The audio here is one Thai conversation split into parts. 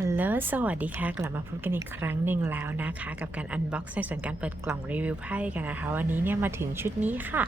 ฮัลโหล สวัสดีค่ะ กลับมาพบกันอีกครั้งหนึ่งแล้วนะคะ กับการอันบ็อกซ์ในส่วนการเปิดกล่องรีวิวไพ่กันนะคะ วันนี้เนี่ยมาถึงชุดนี้ค่ะ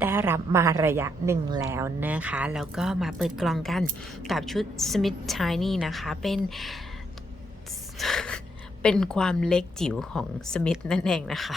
ได้รับมาระยะหนึ่งแล้วนะคะ แล้วก็มาเปิดกล่องกันกับชุด Smith Tiny นะคะ เป็น เป็นความเล็กจิ๋วของสมิธนั่นเองนะคะ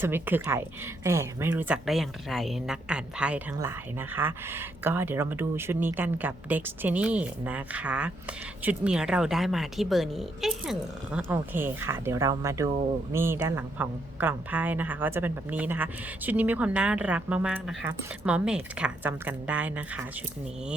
สมิธคือใครแหมไม่รู้จักได้อย่างไรนักอ่านไพ่ทั้งหลายนะคะ ก็เดี๋ยวเรามาดูชุดนี้กันกับ Destiny นะคะ ชุดนี้เราได้มาที่เบอร์นี้เอ๊ะโอเคค่ะ เดี๋ยวเรามาดูนี่ด้านหลังของกล่องไพ่นะคะ ก็จะเป็นแบบนี้นะคะ ชุดนี้มีความน่ารักมากๆนะคะหมอเมดค่ะจำกันได้นะคะ ชุดนี้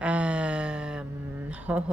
เอ่อโอ้โห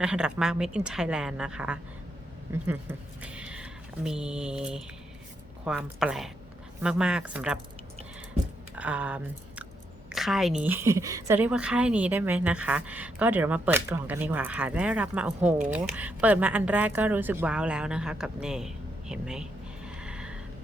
น่ารักมาก Made in Thailand นะคะ มี ความแปลกมาก ๆสำหรับค่ายนี้ จะเรียกว่าค่ายนี้ได้ไหมนะคะ ก็เดี๋ยวเรามาเปิดกล่องกันดีกว่าค่ะ ได้รับมา โอ้โห เปิดมาอันแรกก็รู้สึกว้าวแล้วนะคะ กับเน่เห็นไหม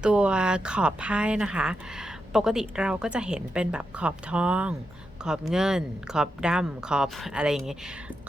ตัวขอบไพ่นะคะ ปกติเราก็จะเห็นเป็นแบบขอบทอง ขอบเงิน ขอบดำขอบอะไรอย่างเงี้ย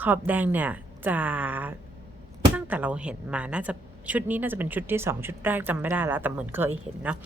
ขอบแดงเนี่ยจะตั้งแต่เราเห็นมาน่าจะ ชุดนี้น่าจะเป็นชุดที่ 2 ชุดแรกจำไม่ได้แล้ว แต่เหมือนเคยเห็นเนาะ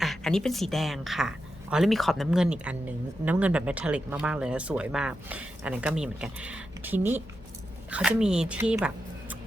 อะอันนี้เป็นสีแดงค่ะอ๋อแล้วมีขอบน้ำเงินอีกอันหนึ่งน้ำเงินแบบเมทัลลิกมากๆเลยสวยมาก อันนั้นก็มีเหมือนกัน ทีนี้เขาจะมีที่แบบ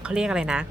เขาเรียกอะไรนะ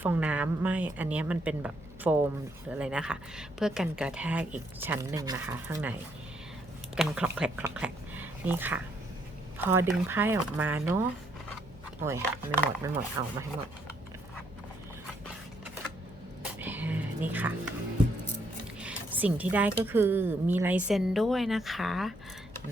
ฟองน้ำไม่อันนี้มันเป็นแบบโฟมหรืออะไรนะคะ เพื่อกันกระแทกอีกชั้นหนึ่งนะคะ ข้างในกันคลอกแคลกคลอกแคลกนี่ค่ะ พอดึงไพ่ออกมาเนาะโอ้ยไม่หมดไม่หมดเอามาให้หมดอ่า นี่ค่ะ สิ่งที่ได้ก็คือมีลายเซ็นด้วยนะคะ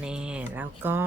แน่แล้วก็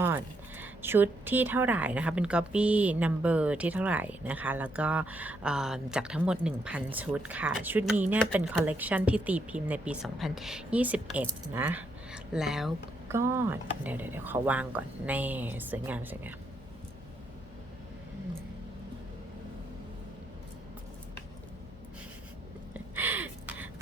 ชุดที่เท่าไหร่นะคะ เป็น copy number ที่เท่าไหร่นะคะ แล้วก็จากทั้งหมด 1,000 ชุดค่ะ ชุดนี้เนี่ยเป็น collection ที่ตีพิมพ์ในปี 2021 นะ แล้วก็ เดี๋ยวเดี๋ยวเดี๋ยวขอวางก่อนแน่สวยงามสวยงาม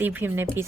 ตีพิมพ์ในปี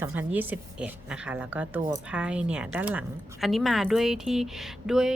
2021 นะคะ แล้วก็ตัวไพ่เนี่ยด้านหลัง อันนี้มาด้วยที่ด้วย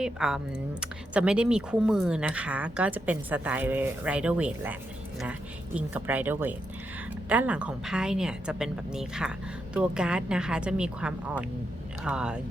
จะไม่ได้มีคู่มือนะคะ ก็จะเป็นสไตล์ Rider Waite แหละนะอิงกับ Rider Waite ด้านหลังของไพ่เนี่ยจะเป็นแบบนี้ค่ะ ตัวการ์ดนะคะจะมีความอ่อน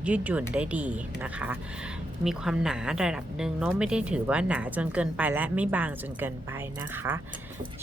ยืดหยุ่นได้ดีนะคะ มีความหนาระดับหนึ่งเนาะไม่ได้ถือว่าหนาจนเกินไปและไม่บางจนเกินไปนะคะ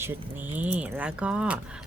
ชุดนี้แล้วก็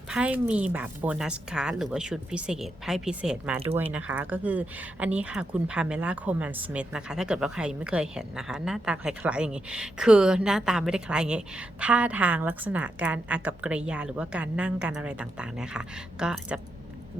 ไพ่มีแบบโบนัสการ์ดหรือว่าชุดพิเศษไพ่พิเศษมาด้วยนะคะ ก็คืออันนี้ค่ะคุณพาเมล่าโคมันสมิธนะคะ ถ้าเกิดว่าใครไม่เคยเห็นนะคะ หน้าตาคล้ายๆอย่างนี้ คือหน้าตาไม่ได้คล้ายอย่างนี้ท่าทางลักษณะการอากับกริยาหรือว่าการนั่งการอะไรต่างๆเนี่ยค่ะก็จะ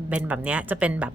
เป็นแบบเนี้ยจะเป็นแบบ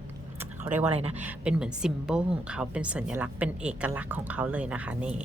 เขาเรียกว่าอะไรนะ เป็นเหมือนซิมโบลของเขาเป็นสัญลักษณ์เป็นเอกลักษณ์ของเขาเลยนะคะนี่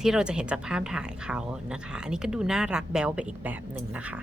ที่เราจะเห็นจากภาพถ่ายเขานะคะ อันนี้ก็ดูน่ารักแบ๊วไปอีกแบบหนึ่งนะคะ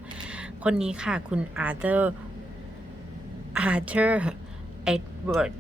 คนนี้ค่ะคุณอาร์เธอร์อาร์เธอร์เอ็ดเวิร์ด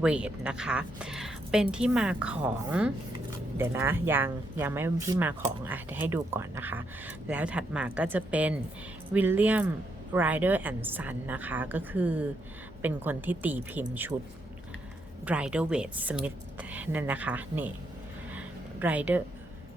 เวดนะคะ เป็นที่มาของเดี๋ยวนะยังยังไม่เป็นที่มาของอะเดี๋ยวให้ดูก่อนนะคะ แล้วถัดมาก็จะเป็นวิลเลียม ไรเดอร์แอนด์ซันนะคะ ก็คือเป็นคนที่ตีพิมพ์ชุด Rider w a i t Smith นั่นนะคะนี่ Rider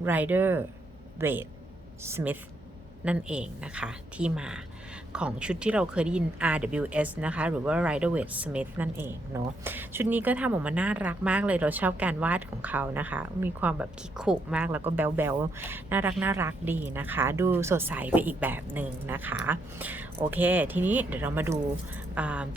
Rider w a i t Smith นั่นเองนะคะ ที่มา ของชุดที่เราเคยได้ยิน RWS นะคะ หรือว่า Rider Waite Smith นั่นเองเนาะชุดนี้ก็ทำออกมาน่ารักมากเลยเราชอบการวาดของเขานะคะ มีความแบบคิกคุมากแล้วก็แบลๆน่ารักน่ารักดีนะคะ ดูสดใสไปอีกแบบหนึ่งนะคะ โอเค ทีนี้เดี๋ยวเรามาดู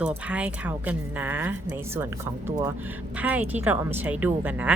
ตัวไพ่เขากันนะ ในส่วนของตัวไพ่ที่เราเอามาใช้ดูกันนะ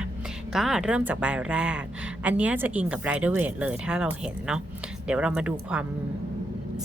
ก็เริ่มจากใบแรก อันนี้จะอิงกับ Rider Waite เลยถ้าเราเห็นเนาะเดี๋ยวเรามาดูความ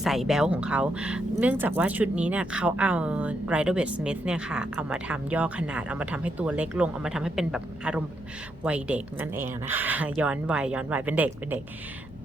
ใส่แบลของเขา เนื่องจากว่าชุดนี้เนี่ยเขาเอา Rider Waite Smith เนี่ยค่ะ เอามาทำย่อขนาด เอามาทำให้ตัวเล็กลง เอามาทำให้เป็นแบบอารมณ์วัยเด็กนั่นเองนะคะ ย้อนวัยย้อนวัยเป็นเด็กเป็นเด็ก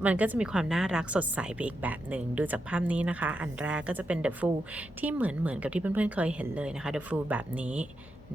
มันก็จะมีความน่ารักสดใสไปอีกแบบหนึ่ง ดูจากภาพนี้นะคะ อันแรกก็จะเป็น The Fool ที่เหมือนเหมือนกับที่เพื่อนๆเคยเห็นเลยนะคะ The Fool แบบนี้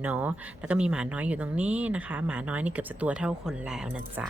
เนาะแล้วก็มีหมาน้อยอยู่ตรงนี้นะคะ หมาน้อยนี่เกือบจะตัวเท่าคนแล้วนะจ๊ะ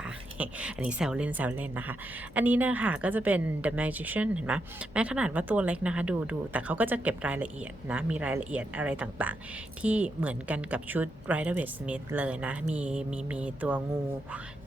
อันนี้แซวเล่นแซวเล่นนะคะ อันนี้นะคะก็จะเป็น The Magician เห็นไหมแม้ขนาดว่าตัวเล็กนะคะ ดูดูแต่เขาก็จะเก็บรายละเอียดนะ มีรายละเอียดอะไรต่างๆ ที่เหมือนกันกับชุด Rider Waite Smith เลยนะ มีมีมีตัวงู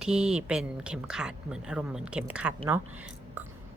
ที่เป็นเข็มขัดเหมือนอารมณ์เหมือนเข็มขัดเนาะ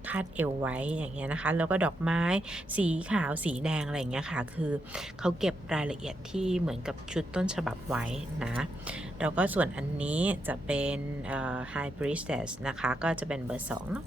คาดเอวไว้อย่างเงี้ยนะคะ แล้วก็ดอกไม้สีขาวสีแดงอะไรอย่างเงี้ยค่ะ คือเขาเก็บรายละเอียดที่เหมือนกับชุดต้นฉบับไว้นะแล้วก็ส่วนอันนี้จะเป็นเอ่อ High Priestess นะคะ ก็จะเป็นเบอร์สองเนาะ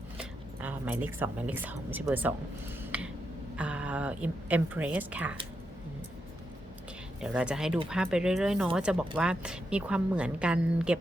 หมายเลขสองหมายเลขสองไม่ใช่เบอร์สองอ่า Em- Empress ค่ะ เดี๋ยวเราจะให้ดูภาพไปเรื่อยๆเนาะจะบอกว่ามีความเหมือนกันเก็บ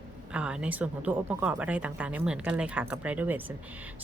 ในส่วนของตัวองค์ประกอบอะไรต่างๆเนี่ยเหมือนกันเลยค่ะ กับ Rider Waite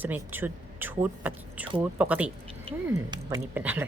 Smith ชุด ชุดปัดชุดปกติวันนี้เป็นอะไร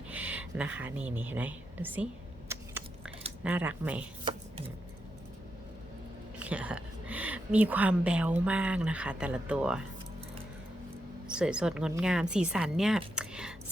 นะคะ นี่นี่เห็นไหมดูสิ น่ารักไหมมมีความแบวมากนะคะ แต่ละตัว สวยสดงดงามสีสันเนี่ย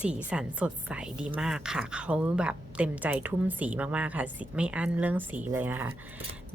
สีสันสดใสดีมากค่ะ เขาแบบเต็มใจทุ่มสีมากๆค่ะสีไม่อั้นเรื่องสีเลยนะคะ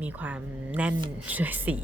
มีความแน่นด้วยสี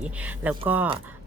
แล้วก็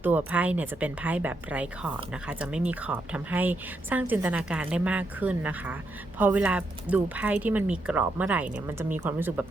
ตัวไพ่เนี่ยจะเป็นไพ่แบบไร้ขอบนะคะ จะไม่มีขอบทำให้สร้างจินตนาการได้มากขึ้นนะคะ พอเวลาดูไพ่ที่มันมีกรอบเมื่อไหร่เนี่ยมันจะมีความรู้สึกแบบ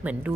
เหมือนดู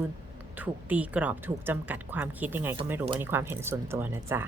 ถูกตีกรอบถูกจำกัดความคิดยังไงก็ไม่รู้อันนี้ความเห็นส่วนตัวนะจ๊ะ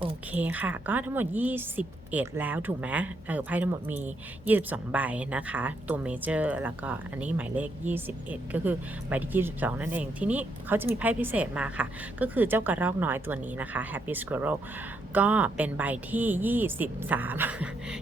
โอเคค่ะ ก็ทั้งหมด 21 แล้วถูกไหมเออไพ่ทั้งหมดมี 22 ใบนะคะ ตัวเมเจอร์แล้วก็อันนี้หมายเลข 21 ก็คือใบที่ 22 นั่นเอง ทีนี้เขาจะมีไพ่พิเศษมาค่ะ ก็คือเจ้ากระรอกน้อยตัวนี้นะคะ Happy Squirrel ก็เป็นใบที่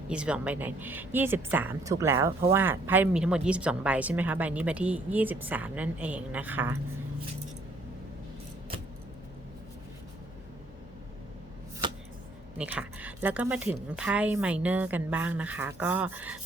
23 22 ใบไหน 23 ถูกแล้ว เพราะว่าไพ่มีทั้งหมด 22 ใบใช่ไหมคะ ใบนี้ใบที่ 23 นั่นเองนะคะ นี่ค่ะ แล้วก็มาถึงไพ่ไมเนอร์กันบ้างนะคะ ก็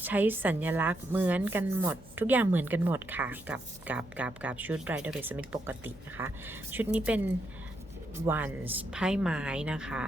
ใช้สัญลักษณ์เหมือนกันหมด ทุกอย่างเหมือนกันหมดค่ะ กับกับกับกับชุด Rider Waite Smith ปกตินะคะ ชุดนี้เป็นวันไพ่ไม้นะคะ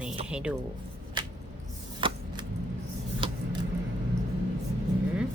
นี่ให้ดู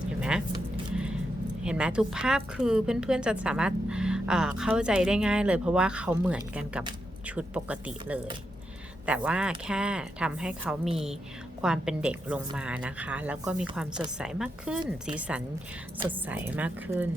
เห็นไหมเห็นไหมทุกภาพคือเพื่อนๆจะสามารถเข้าใจได้ง่ายเลย เพราะว่าเขาเหมือนกันกับชุดปกติเลย แต่ว่าแค่ทำให้เขามีความเป็นเด็กลงมานะคะ แล้วก็มีความสดใสมากขึ้น สีสันสดใสมากขึ้น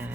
นะ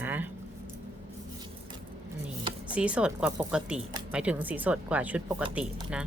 นี่สีสดกว่าปกติ หมายถึงสีสดกว่าชุดปกตินะ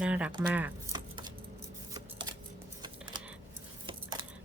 น่ารักมาก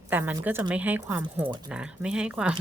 แต่มันก็จะไม่ให้ความโหดนะ ไม่ให้ความ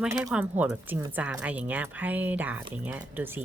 ไม่ให้ความโหดแบบจริงจังอะอย่างเงี้ยไพ่ดาบอย่างเงี้ยดูสิ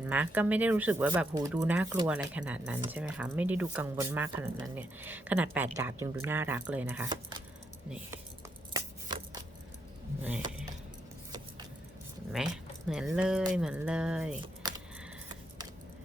ห็นไหมก็ไม่ได้รู้สึกว่าแบบหูดูน่ากลัวอะไรขนาดนั้นใช่ไหมคะ ไม่ได้ดูกังวลมากขนาดนั้นเนี่ย ขนาดแปดดาบยังดูน่ารักเลยนะคะ นี่นี่เห็นไหมเหมือนเลยเหมือนเลย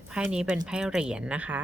ไพ่นี้เป็นไพ่เหรียญนะคะ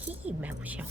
ฮี่แมวเชียว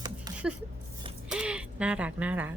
น่ารักน่ารัก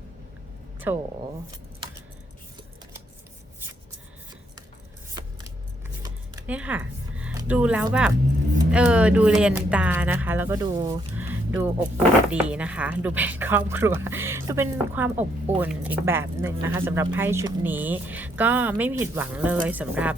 โถเนี่ยค่ะ ดูแล้วแบบ เออ ดูเรียนตานะคะ แล้วก็ดูดูอบอุ่นดีนะคะ ดูเป็นครอบครัว ดูเป็นความอบอุ่นอีกแบบหนึ่งนะคะสำหรับไพ่ชุดนี้ ก็ไม่ผิดหวังเลยสำหรับ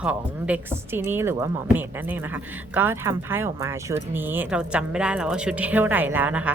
ของ Destiny หรือว่าหมอเมดนั่นเองนะคะ ก็ทำไพ่ออกมาชุดนี้เราจำไม่ได้แล้วว่าชุดเท่าไหร่แล้วนะคะ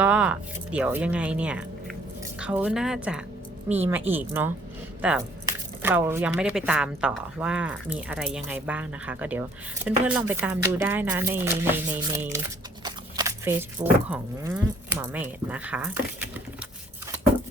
ก็เดี๋ยวยังไงเนี่ยเขาน่าจะมีมาอีกเนาะแต่ เรายังไม่ได้ไปตามต่อว่ามีอะไรยังไงบ้างนะคะ ก็เดี๋ยวเพื่อนๆลองไปตามดูได้นะในในในใน Facebook ของหมอเมดนะคะ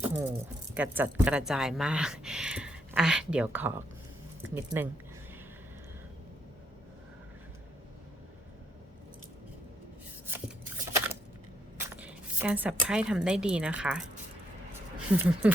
โอ้กระจัดกระจายมาก อะ เดี๋ยวขอนิดนึงการสับไพ่ทำได้ดีนะคะ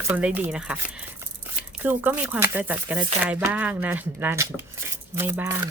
ทำได้ดีนะคะ คือก็มีความกระจัดกระจายบ้างนะนั่นไม่บ้าง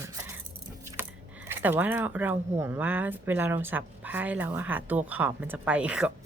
แต่ว่าเราเราห่วงว่าเวลาเราสับไพ่แล้วอะค่ะตัวขอบมันจะไปก่อน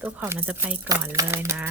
ตัวขอบมันจะไปก่อนเลยนะ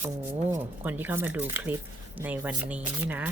โอ้คนที่เข้ามาดูคลิปในวันนี้นะ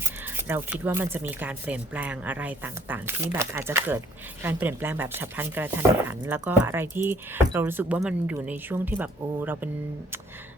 เราคิดว่ามันจะมีการเปลี่ยนแปลงอะไรต่างๆ ที่แบบอาจจะเกิดการเปลี่ยนแปลงแบบฉับพลันกระทันหัน แล้วก็อะไรที่เรารู้สึกว่ามันอยู่ในช่วงที่แบบโอ้เราเป็น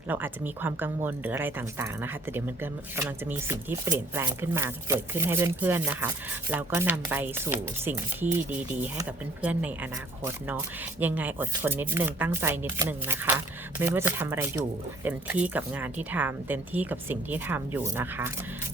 เราอาจจะมีความกังวลหรืออะไรต่างๆนะคะ แต่เดี๋ยวมันกำกำลังจะมีสิ่งที่เปลี่ยนแปลงขึ้นมาเกิดขึ้นให้เพื่อนๆนะคะ แล้วก็นำไปสู่สิ่งที่ดีๆ ให้กับเพื่อนๆในอนาคตเนาะ ยังไงอดทนนิดนึงตั้งใจนิดนึงนะคะ ไม่ว่าจะทำอะไรอยู่ เต็มที่กับงานที่ทำเต็มที่กับสิ่งที่ทำอยู่นะคะ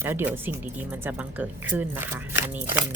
แล้วเดี๋ยวสิ่งดีๆ มันจะะบังเกิดขึ้นนะคะ อันนี้เป็น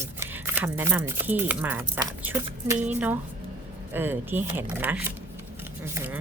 คำแนะนำที่มาจากชุดนี้เนาะ เออ ที่เห็นนะ อือหือ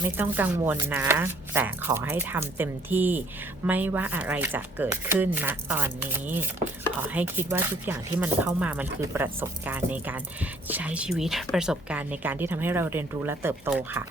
ไม่ต้องกังวลนะ แต่ขอให้ทำเต็มที่ไม่ว่าอะไรจะเกิดขึ้นนะตอนนี้ ขอให้คิดว่าทุกอย่างที่มันเข้ามามันคือประสบการณ์ในการใช้ชีวิตประสบการณ์ในการที่ทำให้เราเรียนรู้และเติบโตค่ะ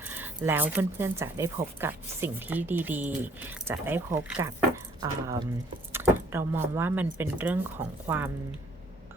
แล้วเพื่อนๆจะได้พบกับสิ่งที่ดีๆ จะได้พบกับ เรามองว่ามันเป็นเรื่องของความ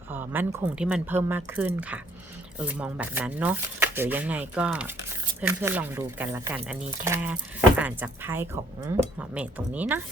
ออมั่นคงที่มันเพิ่มมากขึ้นค่ะ เออ มองแบบนั้นเนาะหรือยังไงก็เพื่อนๆลองดูกันละกัน อันนี้แค่อ่านจากไพ่ของหมอเมธตรงนี้นะ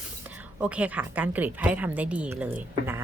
โอเคค่ะ การกรีดไพ่ทำได้ดีเลยนะ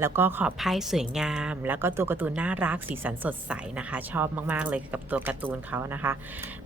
แล้วก็ขอบไพ่สวยงาม แล้วก็ตัวการ์ตูนน่ารัก สีสันสดใสนะคะ ชอบมากๆเลยกับตัวการ์ตูนเขานะคะ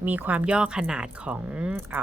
มีความย่อขนาดของ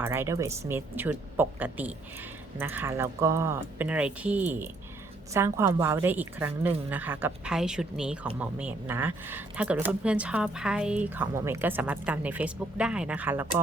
ไรเดอร์เวสมิธชุดปกติ นะคะ แล้วก็เป็นอะไรที่สร้างความว้าวได้อีกครั้งหนึ่งนะคะ กับไพ่ชุดนี้ของหมอเมดนะ ถ้าเกิดว่าเพื่อนๆชอบไพ่ของหมอเมดก็สามารถตามใน Facebook ได้นะคะ แล้วก็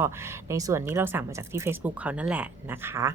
ในส่วนนี้เราสั่งมาจากที่ Facebook เขานั่นแหละนะคะ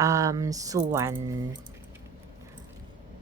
อืมส่วน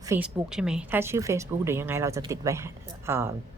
Facebook ใช่ไหม ถ้าชื่อ Facebook เดี๋ยวยังไงเราจะติดไว้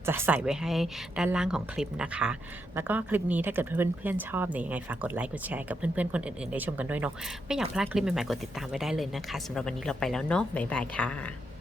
จะใส่ไว้ให้ด้านล่างของคลิปนะคะ แล้วก็คลิปนี้ถ้าเกิดเพื่อนๆชอบเนี่ยยังไงฝากกดไลค์กดแชร์กับเพื่อนๆคนอื่นๆได้ชมกันด้วยเนาะ ไม่อยากพลาดคลิปใหม่ๆกดติดตามไว้ได้เลยนะคะสำหรับวันนี้เราไปแล้วเนาะบ๊ายบายค่ะ